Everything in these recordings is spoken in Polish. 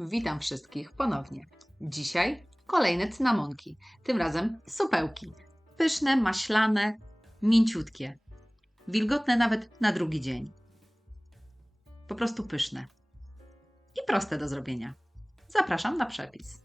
Witam wszystkich ponownie. Dzisiaj kolejne cynamonki, tym razem supełki. Pyszne, maślane, mięciutkie. Wilgotne nawet na drugi dzień. Po prostu pyszne. I proste do zrobienia. Zapraszam na przepis.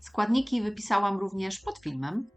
Składniki wypisałam również pod filmem.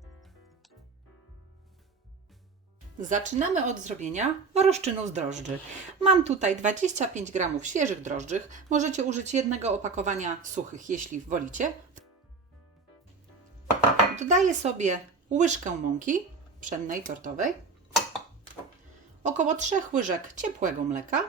Zaczynamy od zrobienia roszczynu z drożdży. Mam tutaj 25 g świeżych drożdży. Możecie użyć jednego opakowania suchych, jeśli wolicie. Dodaję sobie łyżkę mąki pszennej tortowej, około 3 łyżek ciepłego mleka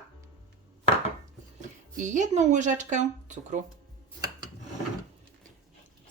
i jedną łyżeczkę cukru.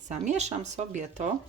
Zamieszam sobie to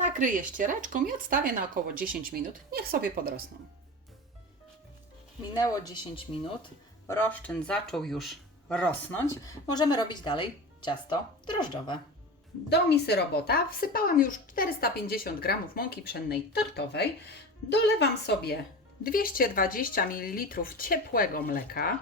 Nakryję ściereczką i odstawię na około 10 minut. Niech sobie podrosną. Minęło 10 minut. Roszczyn zaczął już rosnąć. Możemy robić dalej ciasto drożdżowe. Do misy robota wsypałam już 450 g mąki pszennej tortowej. Dolewam sobie 220 ml ciepłego mleka.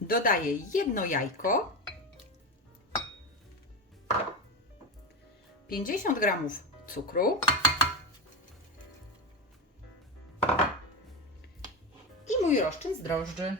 Dodaję jedno jajko. 50 g cukru i mój roszczyn z drożdży.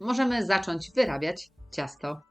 Możemy zacząć wyrabiać ciasto.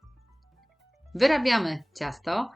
Wyrabiamy ciasto.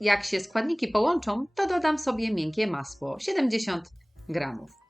Jak się składniki połączą, to dodam sobie miękkie masło 70 gramów.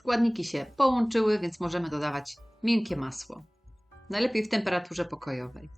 Składniki się połączyły, więc możemy dodawać miękkie masło. Najlepiej w temperaturze pokojowej.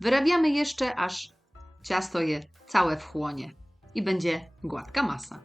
Wyrabiamy jeszcze, aż ciasto je całe wchłonie i będzie gładka masa.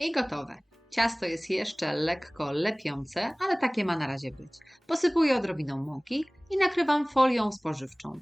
I gotowe. Ciasto jest jeszcze lekko lepiące, ale takie ma na razie być. Posypuję odrobiną mąki i nakrywam folią spożywczą.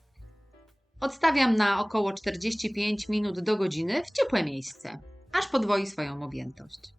Odstawiam na około 45 minut do godziny w ciepłe miejsce, aż podwoi swoją objętość.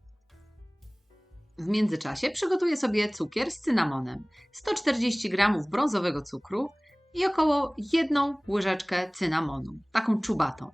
W międzyczasie przygotuję sobie cukier z cynamonem, 140 g brązowego cukru i około jedną łyżeczkę cynamonu, taką czubatą.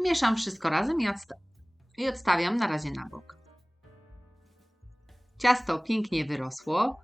Mieszam wszystko razem i, odsta i odstawiam na razie na bok. Ciasto pięknie wyrosło,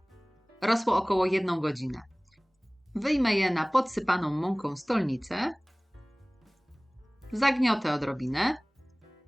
rosło około 1 godzinę. Wyjmę je na podsypaną mąką stolnicę. Zagniotę odrobinę.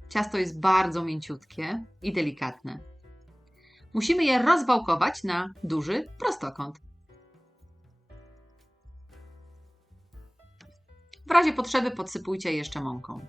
Ciasto jest bardzo mięciutkie i delikatne. Musimy je rozwałkować na duży prostokąt. W razie potrzeby podsypujcie jeszcze mąką.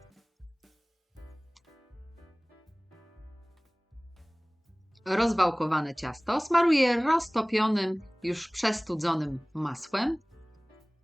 Rozwałkowane ciasto smaruję roztopionym, już przestudzonym masłem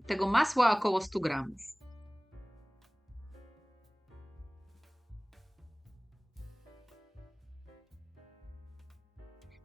tego masła około 100 gramów.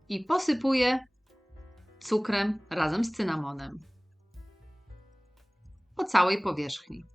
I posypuję cukrem razem z cynamonem po całej powierzchni.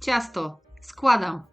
Ciasto składam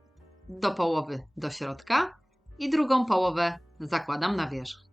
do połowy do środka i drugą połowę zakładam na wierzch.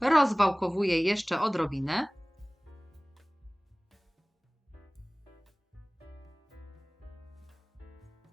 Rozwałkowuję jeszcze odrobinę.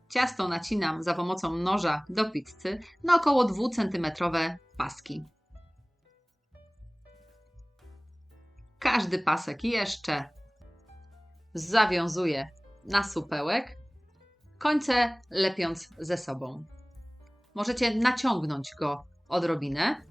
Ciasto nacinam za pomocą noża do pizzy na około 2 cm paski. Każdy pasek jeszcze zawiązuję na supełek końce lepiąc ze sobą. Możecie naciągnąć go odrobinę.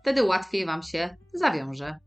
Wtedy łatwiej Wam się zawiąże.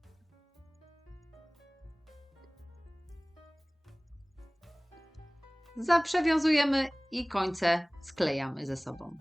Zaprzewiązujemy i końce sklejamy ze sobą.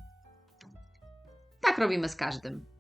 Tak robimy z każdym.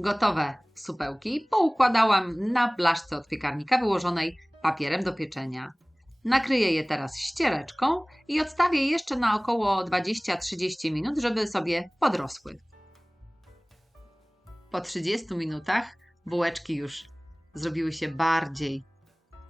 Gotowe supełki poukładałam na blaszce od piekarnika wyłożonej papierem do pieczenia. Nakryję je teraz ściereczką i odstawię jeszcze na około 20-30 minut, żeby sobie podrosły. Po 30 minutach bułeczki już zrobiły się bardziej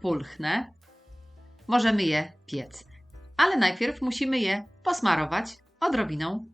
pulchne. Możemy je piec, ale najpierw musimy je posmarować odrobiną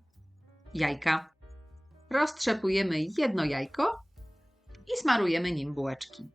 jajka. Roztrzepujemy jedno jajko i smarujemy nim bułeczki.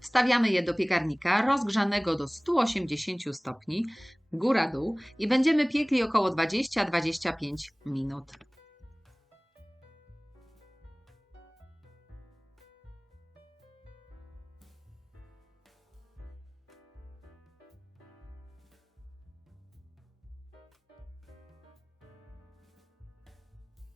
Wstawiamy je do piekarnika rozgrzanego do 180 stopni, góra-dół i będziemy piekli około 20-25 minut.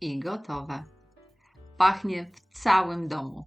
I gotowe. Pachnie w całym domu.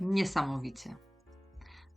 Niesamowicie.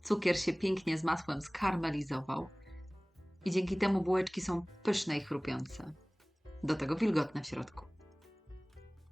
Cukier się pięknie z masłem skarmelizował i dzięki temu bułeczki są pyszne i chrupiące. Do tego wilgotne w środku.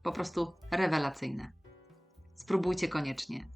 Po prostu rewelacyjne. Spróbujcie koniecznie.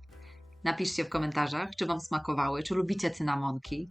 Napiszcie w komentarzach, czy Wam smakowały, czy lubicie cynamonki.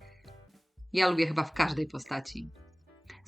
Ja lubię chyba w każdej postaci.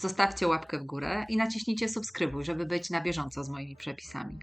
Zostawcie łapkę w górę i naciśnijcie subskrybuj, żeby być na bieżąco z moimi przepisami.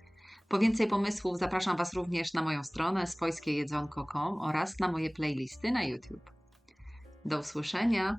Po więcej pomysłów zapraszam Was również na moją stronę swojskiejedzonko.com oraz na moje playlisty na YouTube. Do usłyszenia!